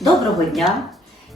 Доброго дня!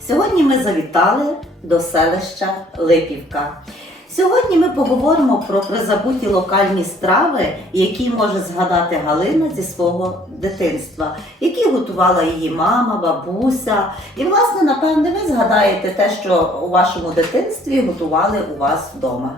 Сьогодні ми завітали до селища Липівка. Сьогодні ми поговоримо про призабуті локальні страви, які може згадати Галина зі свого дитинства, які готувала її мама, бабуся. І, власне, напевне, ви згадаєте те, що у вашому дитинстві готували у вас вдома.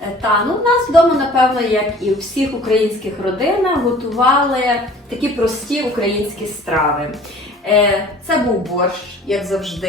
Е, Та ну в нас вдома, напевно, як і у всіх українських родинах, готували такі прості українські страви. Е, Це був борщ, як завжди.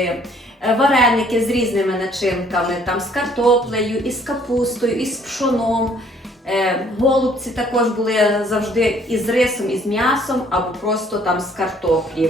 е, Вареники з різними начинками, там з картоплею, із капустою, із пшоном. Е, Голубці також були завжди із рисом, із м'ясом або просто там з картоплі.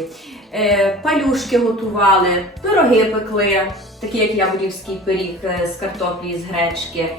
Палюшки готували, пироги пекли, такі як яворівський пиріг з картоплі і з гречки.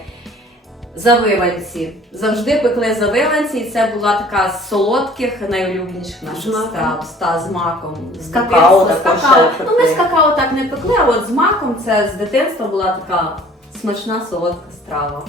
Завиванці. Завжди пекли завиванці, і це була така з солодких, найулюбленіших наших страв. Та, з маком. З какао також з какао. Ну, ми з какао так не пекли, а от з маком це з дитинства була така смачна солодка страва.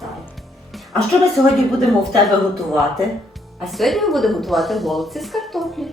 Так. А що ми сьогодні будемо в тебе готувати? А сьогодні ми будемо готувати голубці з картоплі.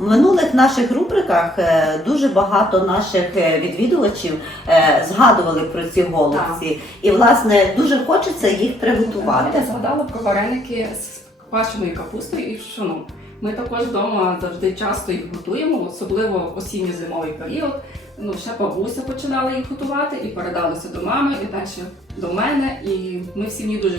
В минулих наших рубриках е, дуже багато наших е, відвідувачів е, згадували про ці голубці. І, власне, дуже хочеться їх приготувати. Я згадала про вареники з квашеною капустою і пшоном. Ми також вдома завжди часто їх готуємо, особливо осінньо-зимовий період. Ну, ще бабуся починала їх готувати і передалося до мами, і далі до мене. І ми в сім'ї дуже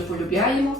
полюбляємо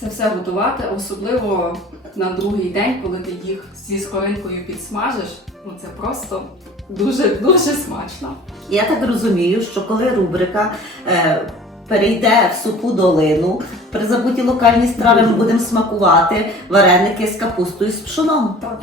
це все готувати, особливо на другий день, коли ти їх зі скоринкою підсмажиш. Ну це просто дуже дуже смачно. Я так розумію, що коли рубрика е, перейде в суху долину, при забуті локальні страви ми будемо смакувати вареники з капустою з пшоном. Так,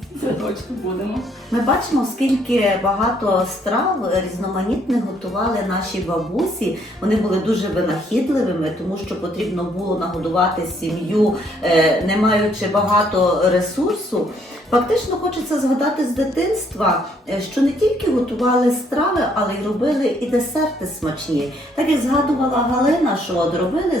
це точно будемо. Ми бачимо, скільки багато страв різноманітних готували наші бабусі. Вони були дуже винахідливими, тому що потрібно було нагодувати сім'ю, е, не маючи багато ресурсу. Фактично хочеться згадати з дитинства, е, що не тільки готували страви, але й робили і десерти смачні. Так як згадувала Галина, що от робили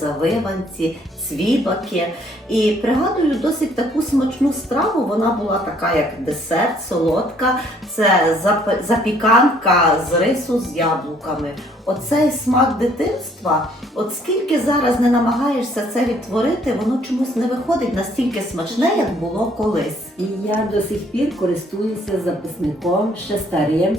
завиванці, цвібаки. І пригадую досить таку смачну страву. Вона була така, як десерт, солодка. Це запіканка з рису з яблуками. Оцей смак дитинства, от скільки зараз не намагаєшся це відтворити, воно чомусь не виходить настільки смачне, як було колись. І я до сих пір користуюся записником ще старим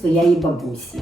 своєї бабусі.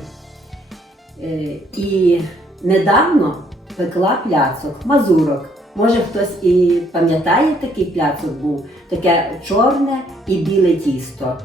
Е, І недавно пекла пляцок, мазурок. Може хтось і пам'ятає такий пляцок був, таке чорне і біле тісто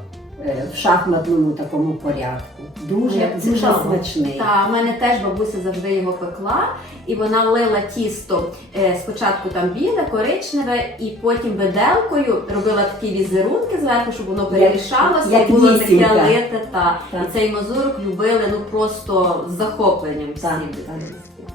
в шахматному такому порядку. Дуже, Як дуже цікаво. смачний. Та в мене теж бабуся завжди його пекла, і вона лила тісто е, спочатку там біле, коричневе, і потім виделкою робила такі візерунки зверху, щоб воно перемішалося як і було таке вісімка. лите. Та. Так. І цей мазурок любили ну просто з захопленням всі Так,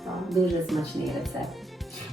та. Дуже смачний рецепт.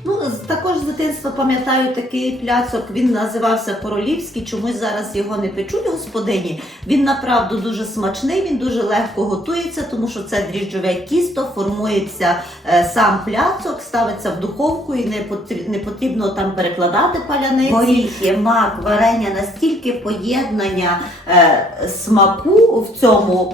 Ну, також з дитинства пам'ятаю такий пляцок. Він називався Королівський. Чомусь зараз його не печуть господині. Він направду дуже смачний, він дуже легко готується, тому що це дріжджове тісто, формується е, сам пляцок, ставиться в духовку і не потрібно, не потрібно там перекладати паляниці. Горіхи, мак, варення, настільки поєднання е, смаку в цьому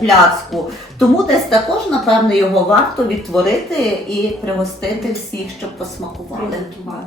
пляцку. Тому десь також, напевно, його варто відтворити і пригостити всіх, щоб посмакували.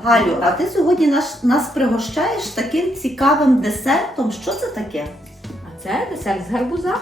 Галю, а ти сьогодні нас, нас пригощаєш таким цікавим десертом. Що це таке? А це десерт з гарбуза.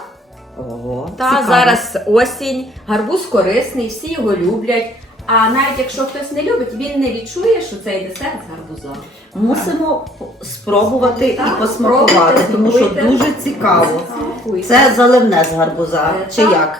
Ого, Та зараз осінь, гарбуз корисний, всі його люблять. А навіть якщо хтось не любить, він не відчує, що цей десерт з гарбуза. Мусимо спробувати і посмакувати, спробуйте, тому що дуже цікаво. Смакуйте. Це заливне з гарбуза, Е, чи так, як?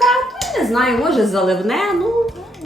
Не знаю, може заливне, ну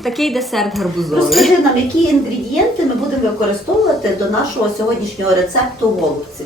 такий десерт гарбузовий. Розкажи нам, які інгредієнти ми будемо використовувати до нашого сьогоднішнього рецепту голубців.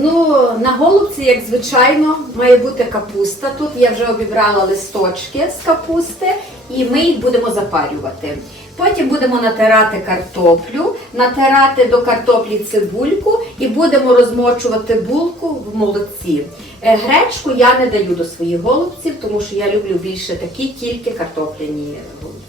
Ну, на голубці, як звичайно, має бути капуста. Тут я вже обібрала листочки з капусти, і ми їх будемо запарювати. Потім будемо натирати картоплю, натирати до картоплі цибульку і будемо розмочувати булку в молоці. Е, Гречку я не даю до своїх голубців, тому що я люблю більше такі тільки картопляні голубці.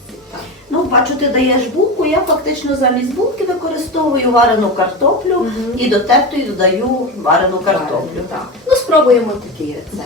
Ну, бачу, ти даєш булку, я фактично замість булки використовую варену картоплю Мгм. і до тертої додаю варену картоплю. Так. Ну, спробуємо такий рецепт.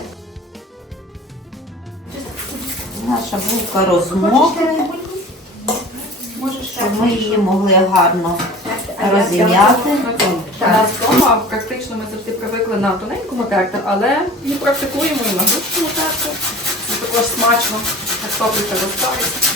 Наша булка розмокне, щоб ми її могли гарно розім'яти. Нас практично ми завжди привикли на тоненькому терти, але ми практикуємо і на густому терти. Це також смачно, картопелька розтається.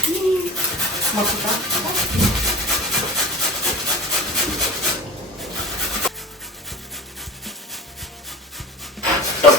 Смакота.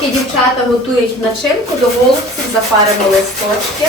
Поки дівчата готують начинку, до голубців запаримо листочки.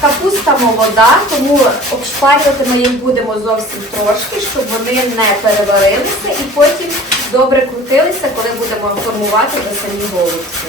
Капуста молода, тому обшпарювати ми їх будемо зовсім трошки, щоб вони не переварилися і потім добре крутилися, коли будемо формувати до самі голубці.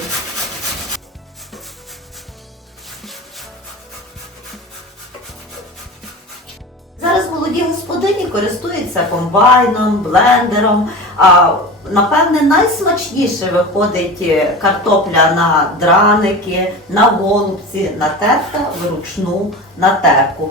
Зараз молоді господині користуються комбайном, блендером. А напевне найсмачніше виходить е, картопля на драники, на голубці, натерта вручну на терку.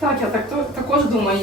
Так, я так, то- також думаю,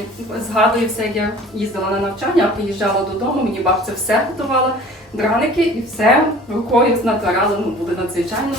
згадую все, як я їздила на навчання, приїжджала додому, мені бабця все готувала, драники і все рукою натирали, ну буде надзвичайно.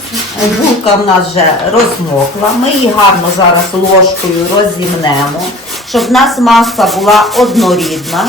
Булка в нас вже розмокла. Ми її гарно зараз ложкою розімнемо, щоб в нас маса була однорідна.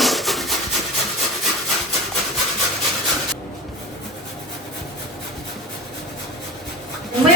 Ми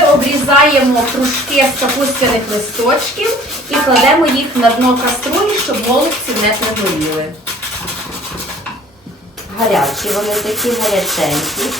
обрізаємо кружки з капустяних листочків і кладемо їх на дно каструлі, щоб голубці не пригоріли. Гарячі, вони такі гаряченькі.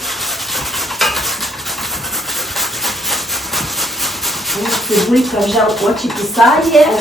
Цибулька вже очі писає.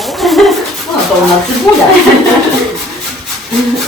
Ну, то вона цибуля.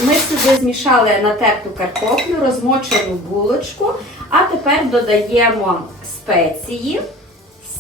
Ми сюди змішали натерту картоплю, розмочену булочку, а тепер додаємо спеції,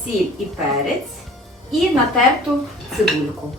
сіль і перець і натерту цибульку.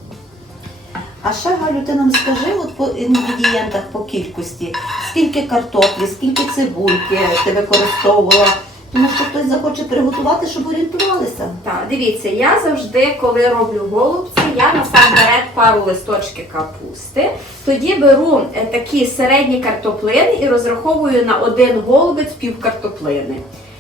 А ще Галю, ти нам скажи от по інгредієнтах по кількості, скільки картоплі, скільки цибульки ти використовувала. Тому що хтось захоче приготувати, щоб орієнтувалися. Так, дивіться, я завжди, коли роблю голубці, я насамперед пару листочки капусти. Тоді беру е, такі середні картоплини і розраховую на один голубець пів картоплини.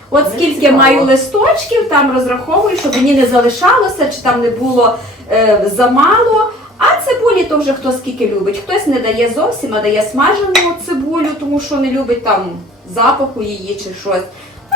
От скільки маю листочків, там розраховую, щоб мені не залишалося, чи там не було е, замало. А цибулі то вже хто скільки любить. Хтось не дає зовсім, а дає смажену цибулю, тому що не любить там запаху її чи щось.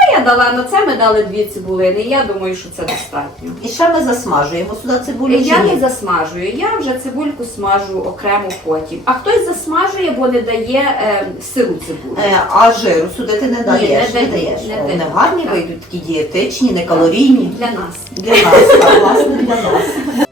Ну, я дала на це, ми дали дві цибулини. і Я думаю, що це достатньо. І ще ми засмажуємо сюди цибулю. Я чи не засмажую, я вже цибульку смажу окремо потім. А хтось засмажує, бо не дає е, сиру цибулю. Е, а жиру сюди ти не даєш. не даю, даєш. не О, даю. Вони гарні Так. вийдуть, такі дієтичні, не калорійні. Для нас. Для нас, так, власне, для нас.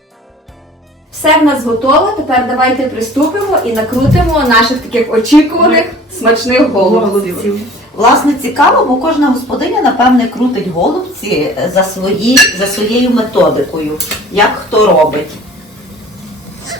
Все в нас готово. Тепер давайте приступимо і накрутимо наших таких очікуваних смачних голубців. Власне, цікаво, бо кожна господиня, напевне, крутить голубці за, свої, за своєю методикою, як хто робить.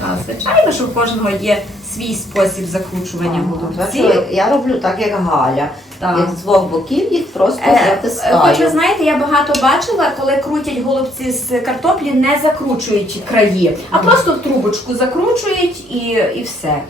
А, Звичайно, що у кожного є свій спосіб закручування голубців. Я роблю так, як Галя. Так. Як з двох боків їх просто Е, затискаю. Хоч ви знаєте, я багато бачила, коли крутять голубці з картоплі, не закручують краї, а просто в трубочку закручують і, і все.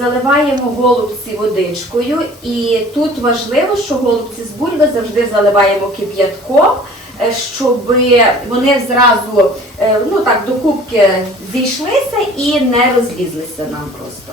Заливаємо голубці водичкою, і тут важливо, що голубці з бульби завжди заливаємо кип'ятком, е, щоб вони зразу е, ну так до кубки зійшлися і не розлізлися нам просто.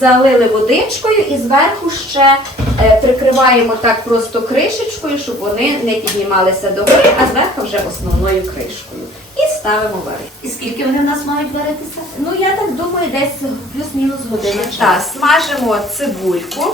Залили водичкою і зверху ще е, прикриваємо так просто кришечкою, щоб вони не піднімалися догори, а зверху вже основною кришкою. І ставимо варити. І скільки вони в нас мають варитися? Ну я так думаю, десь плюс-мінус години. Так, смажимо цибульку.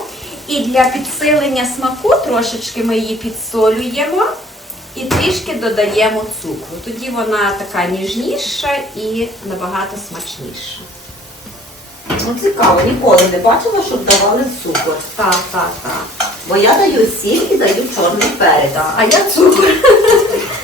І для підсилення смаку трошечки ми її підсолюємо і трішки додаємо цукру. Тоді вона така ніжніша і набагато смачніша. Ну цікаво, ніколи не бачила, щоб давали цукор. Так, так, так. Бо я даю сіль і даю чорний перець. А я цукор.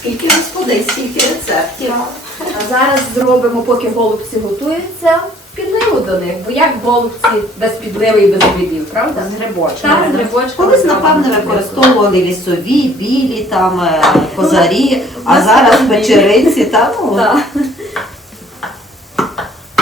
Скільки господин, скільки рецептів. А зараз зробимо, поки голубці готуються, підливу до них. Бо як голубці без підливи і без грибів, правда? З грибочками. Так, з грибочками. Колись, напевне, використовували лісові, білі, там, е, козарі, а зараз печериці. Та, ну, Так.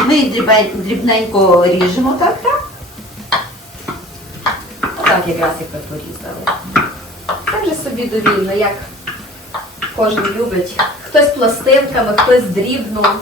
Ми дрібненько ріжемо, так? Так, якраз як ви порізали. Це вже собі довільно, як кожен любить. Хтось пластинками, хтось дрібно,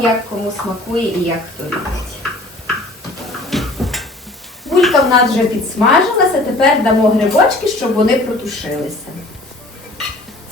як кому смакує і як хто любить. Булька в нас вже підсмажилася, тепер дамо грибочки, щоб вони протушилися.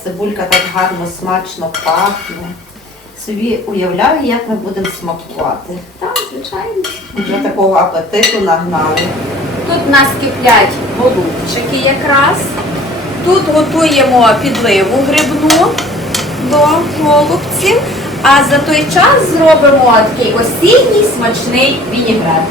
Цибулька так гарно, смачно пахне. Собі уявляю, як ми будемо смакувати. Так, звичайно. Вже такого апетиту нагнали. Тут нас киплять голубчики якраз. Тут готуємо підливу грибну до голубців. А за той час зробимо такий осінній смачний вінігрет.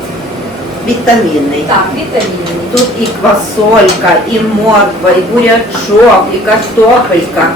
Вітамінний. Так, вітамінний. Тут і квасолька, і морква, і бурячок, і картопелька.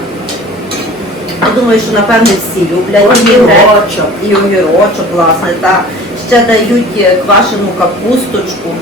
Я думаю, що напевне всі люблять. Огірочок. І огірочок, власне, та ще дають е, квашену капусточку.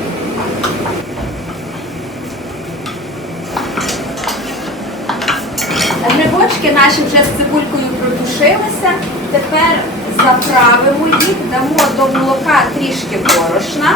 Грибочки наші вже з цибулькою протушилися. Тепер заправимо їх, дамо до молока трішки борошна.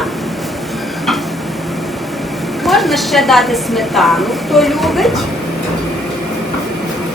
Можна ще дати сметану, хто любить.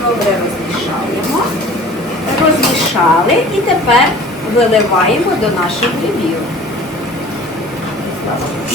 Добре розмішаємо. Розмішали і тепер виливаємо до наших грибів.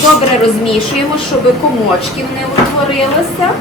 Добре розмішуємо, щоб комочків не утворилося.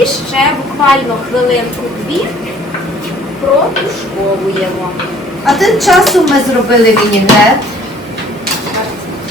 І ще буквально хвилинку-дві протушковуємо. А тим часом ми зробили вінігрет.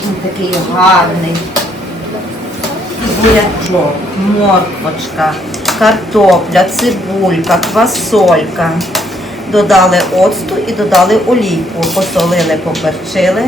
Він такий гарний. Бурячок, морквочка, картопля, цибулька, квасолька. Додали оцту і додали олійку. Посолили, поперчили.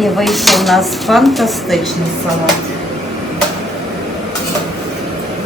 І вийшов у нас фантастичний салат.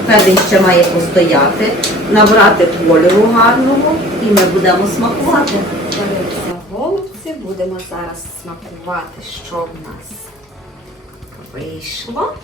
Тепер ще має постояти, набрати кольору гарного і ми будемо смакувати. Голубці, будемо зараз смакувати, що в нас вийшло.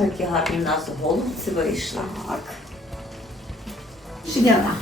Ой, Які гарні в нас голубці вийшли. Так. Шняна.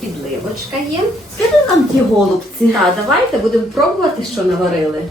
Підливочка є. Скажи нам ті голубці. Так, давайте будемо пробувати, що наварили.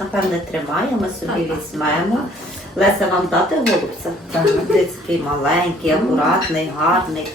Напевне, тримаємо, собі візьмемо. Леся, вам дати голубця? Так. Такий маленький, акуратний, гарний.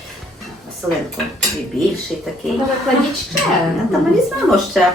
Василинко, і більший такий. Давай кладіть ще. Та ми візьмемо ще, е,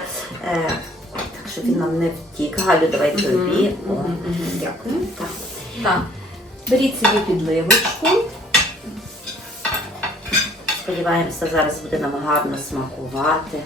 так щоб він нам не втік. Галю, давай тобі. Дякую. Так. Беріть собі підливочку. Сподіваємося, зараз буде нам гарно смакувати.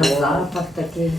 А чудово. запах такий.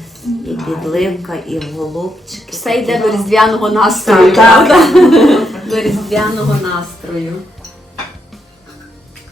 І підливка, і голубчики. Все йде до різдвяного настрою. Так. правда? До різдвяного настрою.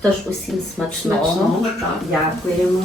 Тож усім смачного. Смачного, так. Дякуємо.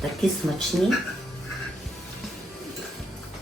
Такі смачні,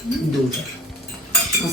Дуже.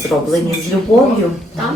зроблені з любов'ю. Так.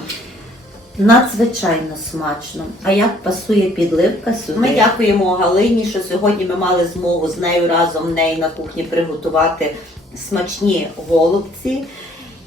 Надзвичайно смачно. А як пасує підливка сюди? Ми дякуємо Галині, що сьогодні ми мали змогу з нею разом в неї на кухні приготувати смачні голубці.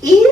І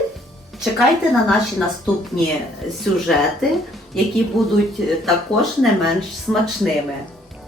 чекайте на наші наступні сюжети, які будуть також не менш смачними.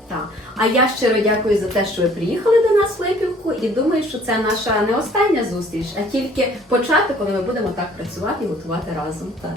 Так. А я щиро дякую за те, що ви приїхали до нас в Липівку, і думаю, що це наша не остання зустріч, а тільки початок, коли ми будемо так працювати і готувати разом. Так.